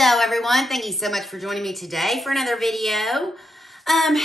Hello everyone, thank you so much for joining me today for another video. Um,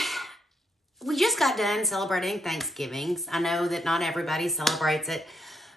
we just got done celebrating Thanksgiving. I know that not everybody celebrates it,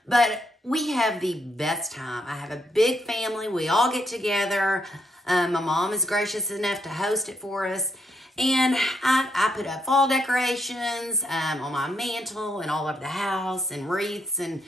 but we have the best time. I have a big family, we all get together. Um, my mom is gracious enough to host it for us. And I, I put up fall decorations um, on my mantle and all over the house and wreaths and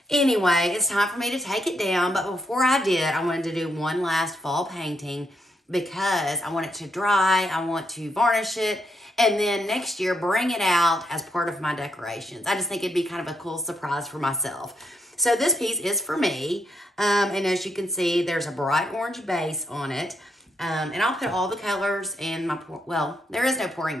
Anyway, it's time for me to take it down. But before I did, I wanted to do one last fall painting because I want it to dry. I want to varnish it. And then next year, bring it out as part of my decorations. I just think it'd be kind of a cool surprise for myself. So this piece is for me. Um, and as you can see, there's a bright orange base on it. Um, and I'll put all the colors in my, well, there is no pouring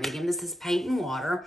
medium. This is paint and water.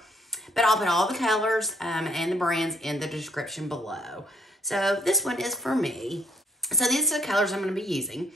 But I'll put all the colors um, and the brands in the description below. So this one is for me. So these are the colors I'm going to be using.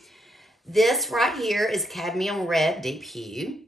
This right here is cadmium red deep hue.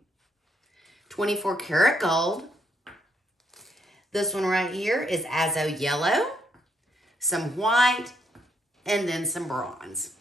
24 karat gold. This one right here is azo yellow, some white, and then some bronze.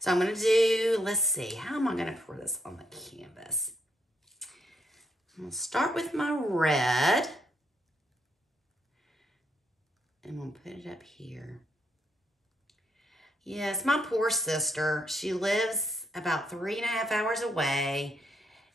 So I'm going to do, let's see, how am I going to pour this on the canvas? I'm going to start with my red and we'll put it up here. Yes, my poor sister. She lives about three and a half hours away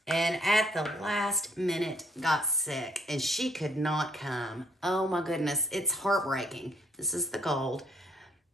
and at the last minute got sick and she could not come. Oh my goodness, it's heartbreaking. This is the gold.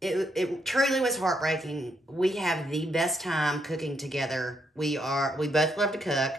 It, it truly was heartbreaking. We have the best time cooking together. We are, we both love to cook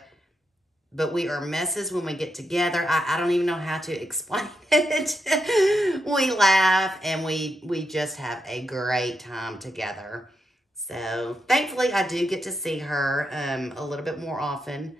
but we are messes when we get together. I, I don't even know how to explain it. we laugh and we we just have a great time together. So thankfully, I do get to see her um, a little bit more often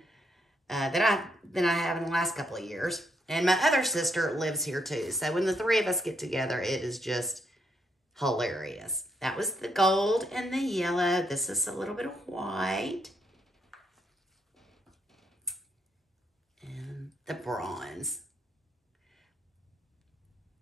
uh, than I than I have in the last couple of years. And my other sister lives here too. So when the three of us get together, it is just hilarious. That was the gold and the yellow. This is a little bit of white. The bronze.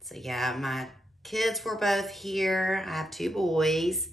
So yeah, my kids were both here. I have two boys.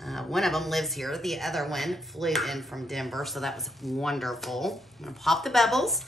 Uh, one of them lives here. The other one flew in from Denver, so that was wonderful. I'm to pop the bubbles.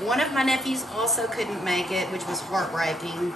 One of my nephews also couldn't make it, which was heartbreaking,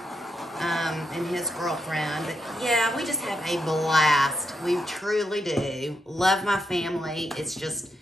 um, and his girlfriend. But yeah, we just have a blast. We truly do. Love my family. It's just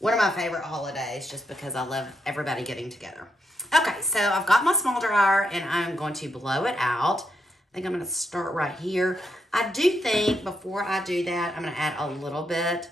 one of my favorite holidays just because I love everybody getting together. Okay, so I've got my small dryer and I'm going to blow it out. I think I'm going to start right here. I do think before I do that, I'm going to add a little bit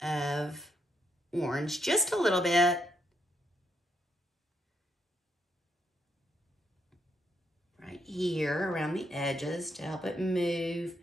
of orange, just a little bit. Right here around the edges to help it move.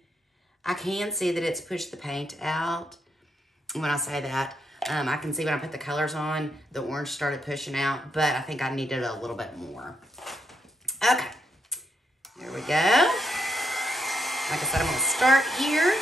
I can see that it's pushed the paint out when I say that. Um, I can see when I put the colors on, the orange started pushing out, but I think I needed a little bit more. Okay, there we go. Like I said, I'm gonna start here.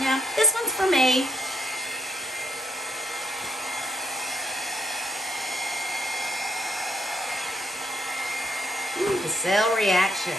Yeah, this one's for me. the cell reaction.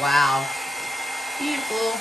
Wow. Beautiful.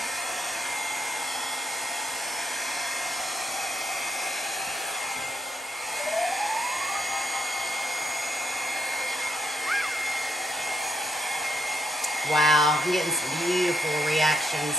Wow, I'm getting some beautiful reactions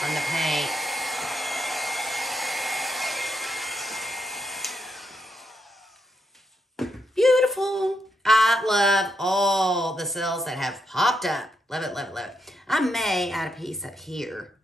from the paint. Love all the cells that have popped up. Love it, love it, love it. I may add a piece up here.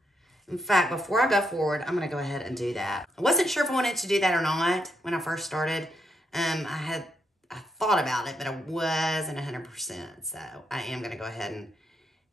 In fact, before I go forward, I'm going to go ahead and do that. I wasn't sure if I wanted to do that or not when I first started. Um, I had I thought about it, but I wasn't 100%. So I am going to go ahead and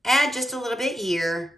add just a little bit here.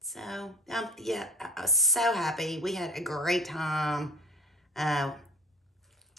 So, um, yeah, I was so happy. We had a great time. Uh,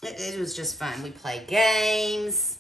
it, it was just fun. We play games.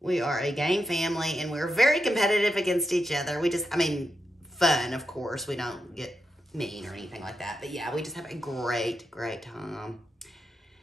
We are a game family and we're very competitive against each other. We just, I mean, fun, of course. We don't get mean or anything like that. But yeah, we just have a great, great time.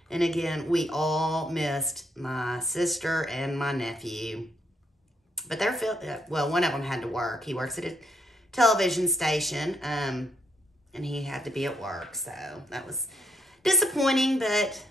And again, we all missed my sister and my nephew. But they're, uh, well, one of them had to work. He works at a television station, um, and he had to be at work. So that was disappointing, but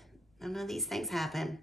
I know these things happen.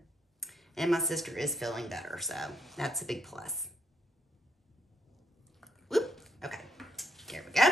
And my sister is feeling better, so that's a big plus. Whoop. Okay. There we go.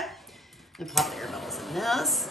And pop the air bubbles in this.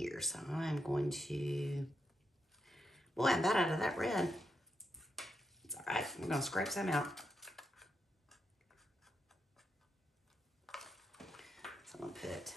Here. So I'm going to, boy, I'm about out of that red. It's all right. I'm going to scrape some out. So I'm going to put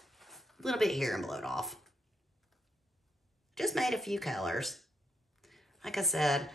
a little bit here and blow it off. Just made a few colors. Like I said,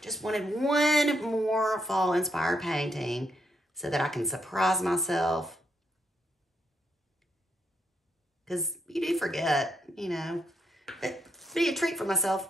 just wanted one more fall inspired painting so that I can surprise myself because you do forget, you know. But be a treat for myself.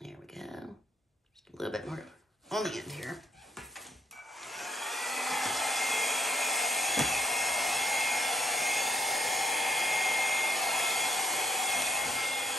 There we go. Just a little bit more on the end here.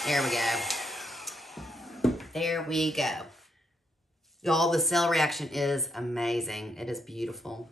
There we go. There we go. Y'all, the cell reaction is amazing. It is beautiful.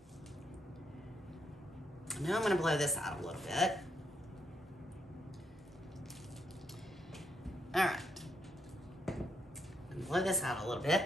Now I'm going to blow this out a little bit. All right. Blow this out a little bit.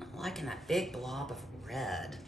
Not liking that big blob of red.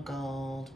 Gold.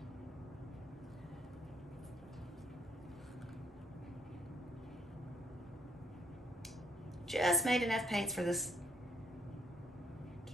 Just made enough paints for this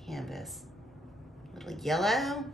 canvas. A little yellow.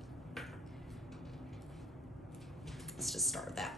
Let's just start that.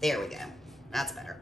There we go. That's better.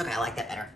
Okay, I like that better.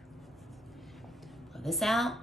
Pull this out.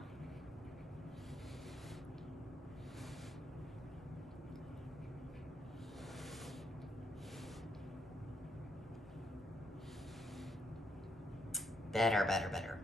Better, better, better.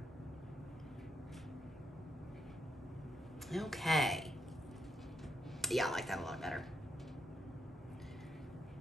Okay. Yeah, I like that a lot better.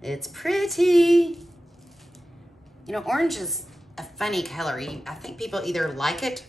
It's pretty. You know, orange is a funny color. I think people either like it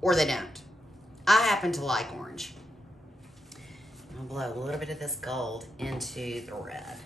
or they don't. I happen to like orange. I'll blow a little bit of this gold into the red.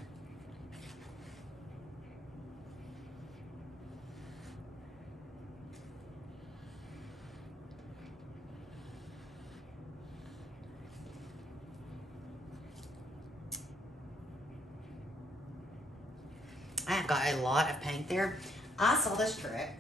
I have got a lot of paint there. I saw this trick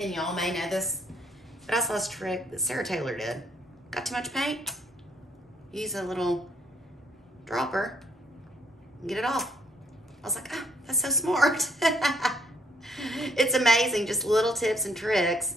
and y'all may know this, but I saw this trick that Sarah Taylor did. Got too much paint? Use a little dropper and get it off. I was like, oh, that's so smart. it's amazing, just little tips and tricks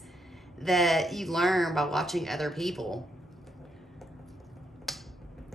that you learn by watching other people.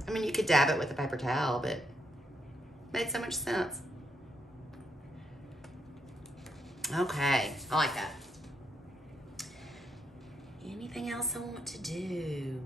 I mean, you could dab it with a paper towel, but made so much sense. Okay, I like that. Anything else I want to do?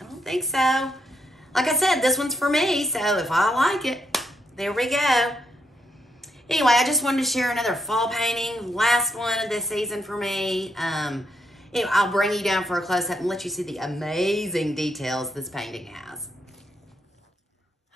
I don't think so. Like I said, this one's for me, so if I like it, there we go. Anyway, I just wanted to share another fall painting, last one of this season for me. Um, anyway, I'll bring you down for a close-up and let you see the amazing details this painting has.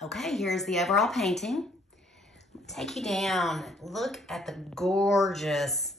Okay, here's the overall painting. Take you down. Look at the gorgeous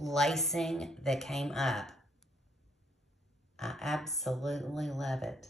lacing that came up. I absolutely love it.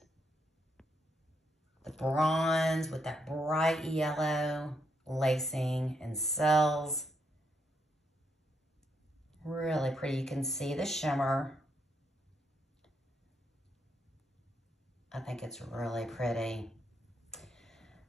The bronze with that bright yellow lacing and cells. Really pretty. You can see the shimmer. I think it's really pretty.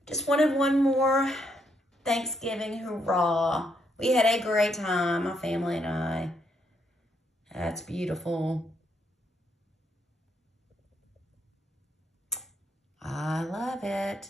Just wanted one more Thanksgiving hurrah. We had a great time, my family and I. That's beautiful. I love it.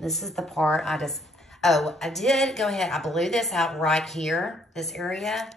This is the part I just, oh, I did go ahead. I blew this out right here, this area.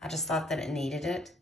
I just thought that it needed it.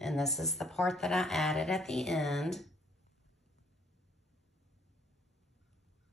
And this is the part that I added at the end.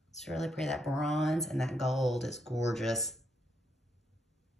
It's really pretty. That bronze and that gold is gorgeous.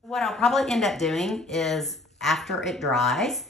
What I'll probably end up doing is after it dries,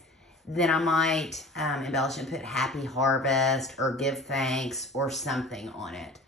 then I might um, embellish and put happy harvest or give thanks or something on it.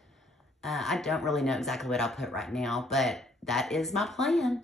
Uh, I don't really know exactly what I'll put right now, but that is my plan.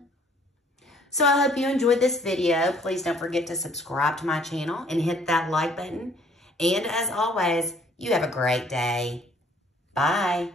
So I hope you enjoyed this video. Please don't forget to subscribe to my channel and hit that like button. And as always, you have a great day. Bye.